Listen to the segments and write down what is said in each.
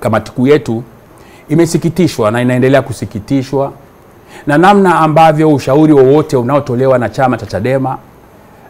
kamati kuu yetu imesikitishwa na inaendelea kusikitishwa na namna ambavyo ushauri wowote unaotolewa na chama cha Chadema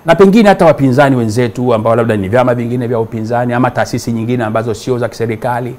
na pengine hata wapinzani wenzetu ambao labda ni vyama vingine vya upinzani ama taasisi nyingine ambazo sio za kiserikali,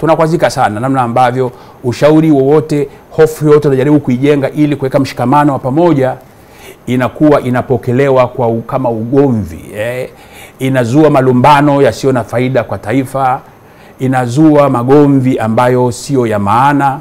tunakwazika sana namna ambavyo ushauri wowote, hofu yoyote unajaribu kuijenga ili kuweka mshikamano wa pamoja, inakuwa inapokelewa kwa kama ugomvi eh, inazua malumbano yasiyo na faida kwa taifa, inazua magomvi ambayo sio ya maana.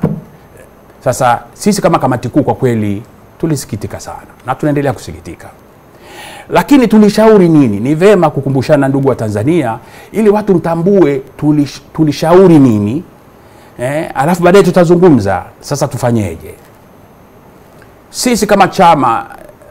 Sasa sisi kama kamati kuu kwa kweli tulisikitika sana na tunaendelea kusikitika lakini tulishauri nini? Ni vema kukumbushana ndugu wa Tanzania, ili watu mtambue tulish, tulishauri nini eh, alafu baadaye tutazungumza sasa tufanyeje. Sisi kama chama,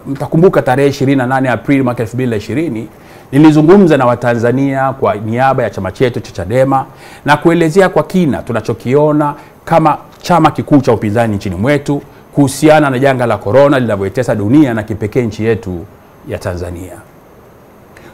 mtakumbuka tarehe 28 Aprili mwaka 2020 nilizungumza na Watanzania kwa niaba ya chama chetu cha Chadema na kuelezea kwa kina tunachokiona kama chama kikuu cha upinzani nchini mwetu kuhusiana na janga la korona linavyoitesa dunia na kipekee nchi yetu ya Tanzania.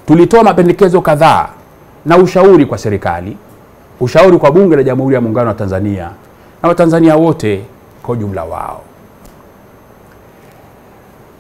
Tulitoa mapendekezo kadhaa na ushauri kwa serikali, ushauri kwa Bunge la Jamhuri ya Muungano wa Tanzania na Watanzania wote kwa ujumla wao.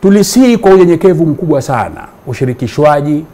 Tulisihi kwa unyenyekevu mkubwa sana ushirikishwaji,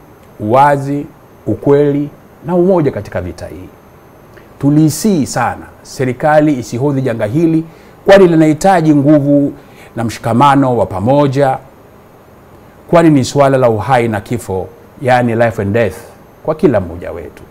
uwazi, ukweli na umoja katika vita hii. Tulisihi sana serikali isihodhi janga hili, kwani linahitaji nguvu na mshikamano wa pamoja kwani ni suala la uhai na kifo, yaani life and death kwa kila mmoja wetu.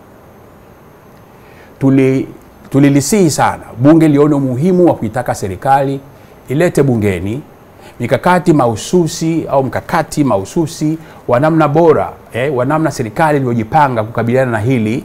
Tuli tulilisihi sana bunge lione umuhimu wa kuitaka serikali ilete bungeni mikakati mahususi au mkakati mahususi wa namna bora eh, wa namna serikali iliyojipanga kukabiliana na hili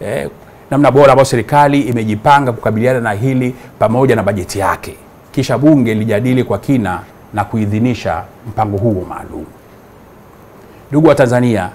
eh, namna bora ambayo serikali imejipanga kukabiliana na hili pamoja na bajeti yake, kisha bunge lijadili kwa kina na kuidhinisha mpango huo maalum. Ndugu wa Tanzania,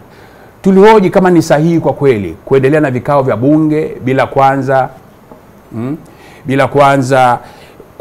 tulihoji kama ni sahihi kwa kweli kuendelea na vikao vya bunge bila kwanza mm, bila kwanza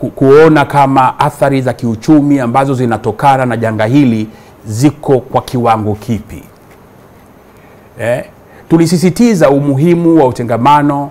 ku, kuona kama athari za kiuchumi ambazo zinatokana na janga hili ziko kwa kiwango kipi. Eh, tulisisitiza umuhimu wa utengamano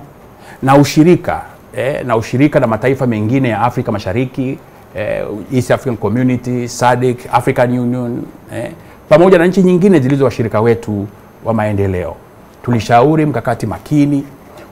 na ushirika eh, na ushirika na mataifa mengine ya Afrika Mashariki eh, East African Community, SADC, African Union eh, pamoja na nchi nyingine zilizo washirika wetu wa maendeleo. Tulishauri mkakati makini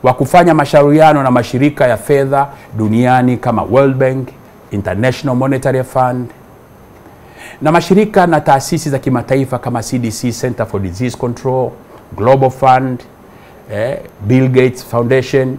wa kufanya mashauriano na mashirika ya fedha duniani kama World Bank, International Monetary Fund na mashirika na taasisi za kimataifa kama CDC, Center for Disease Control, Global Fund, eh, Bill Gates Foundation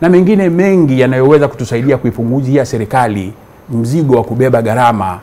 na mengine mengi yanayoweza kutusaidia kuipunguzia serikali mzigo wa kubeba gharama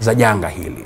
za janga hili.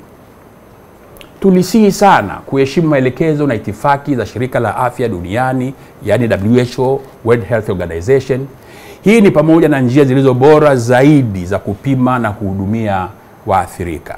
Tulisihi sana kuheshimu maelekezo na itifaki za shirika la afya duniani, yani WHO, World Health Organization. Hii ni pamoja na njia zilizo bora zaidi za kupima na kuhudumia waathirika.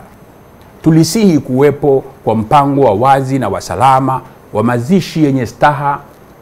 Tulisihi kuwepo kwa mpango wa wazi na wasalama wa mazishi yenye staha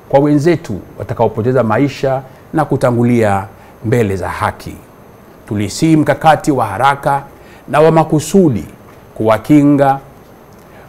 kwa wenzetu watakaopoteza maisha na kutangulia mbele za haki. Tulisihi mkakati wa haraka na wa makusudi kuwakinga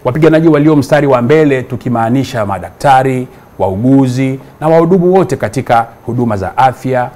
wapiganaji walio mstari wa mbele, tukimaanisha madaktari, wauguzi na wahudumu wote katika huduma za afya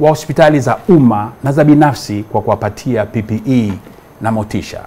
wa hospitali za umma na za binafsi kwa kuwapatia PPE na motisha.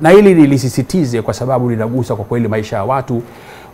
Na hili nilisisitize kwa sababu linagusa kwa kweli maisha ya watu,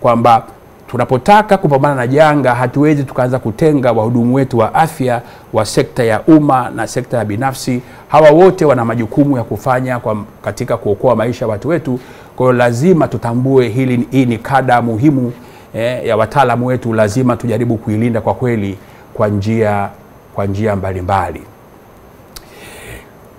kwamba tunapotaka kupambana na janga hatuwezi tukaanza kutenga wahudumu wetu wa afya wa sekta ya umma na sekta ya binafsi. Hawa wote wana majukumu ya kufanya kwa katika kuokoa maisha ya watu wetu. Kwa hiyo lazima tutambue hili, hii ni kada muhimu eh, ya wataalamu wetu, lazima tujaribu kuilinda kwa kweli kwa njia kwa njia mbalimbali.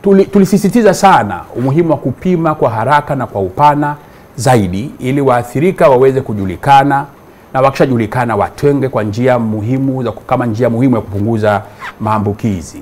Tuli, tulisisitiza sana umuhimu wa kupima kwa haraka na kwa upana zaidi ili waathirika waweze kujulikana na wakishajulikana watenge kwa njia muhimu za kama njia muhimu ya kupunguza maambukizi.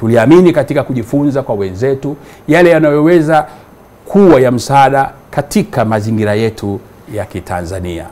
Tuliamini katika kujifunza kwa wenzetu yale yanayoweza kuwa ya msaada katika mazingira yetu ya Kitanzania.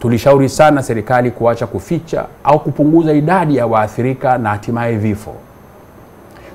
Tulishauri sana serikali kuacha kuficha au kupunguza idadi ya waathirika na hatimaye vifo,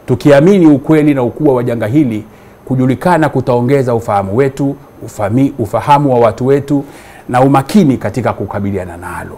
tukiamini ukweli na ukubwa wa janga hili kujulikana kutaongeza ufahamu wetu, ufami, ufahamu wa watu wetu na umakini katika kukabiliana nalo.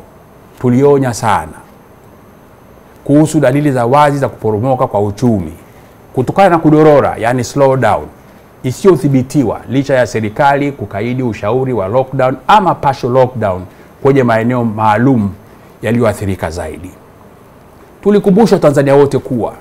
Tulionya sana kuhusu dalili za wazi za kuporomoka kwa uchumi kutokana na kudorora, yani slow down isiyothibitiwa licha ya serikali kukaidi ushauri wa lockdown ama partial lockdown kwenye maeneo maalum yaliyoathirika zaidi. Tulikumbusha Tanzania wote kuwa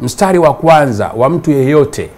mstari wa kwanza wa mtu yeyote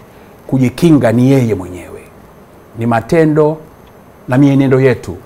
kujikinga ni yeye mwenyewe, ni matendo na mienendo yetu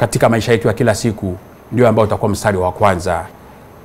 katika maisha yetu ya kila siku ndio ambao utakuwa mstari wa kwanza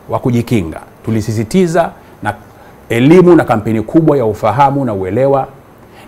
wa kujikinga. Tulisisitiza na elimu na kampeni kubwa ya ufahamu na uelewa,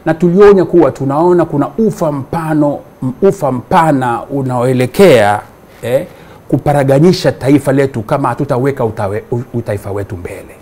na tulionya kuwa tunaona kuna ufa mpano, ufa mpana unaoelekea eh, kuparaganyisha taifa letu kama hatutaweka utawe, utaifa wetu mbele,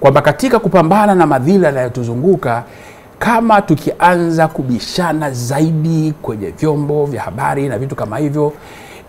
kwamba katika kupambana na madhila yanayotuzunguka kama tukianza kubishana zaidi kwenye vyombo vya habari na vitu kama hivyo,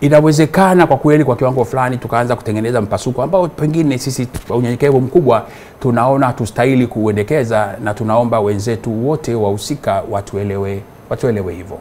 inawezekana kwa kweli kwa kiwango fulani tukaanza kutengeneza mpasuko ambao pengine sisi kwa unyenyekevu mkubwa tunaona hatustahili kuuendekeza, na tunaomba wenzetu wote wahusika watuelewe, watuelewe hivyo.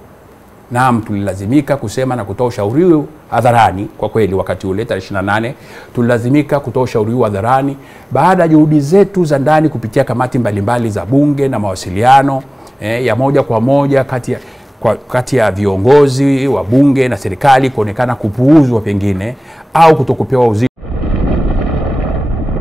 Naam, tulilazimika kusema na kutoa ushauri huu hadharani. Kwa kweli wakati ule tarehe 28 tulilazimika kutoa ushauri huu hadharani baada ya juhudi zetu za ndani kupitia kamati mbalimbali mbali za bunge na mawasiliano eh, ya moja kwa moja kati ya, kwa, kati ya viongozi wa bunge na serikali kuonekana kupuuzwa pengine au kutokupewa uzito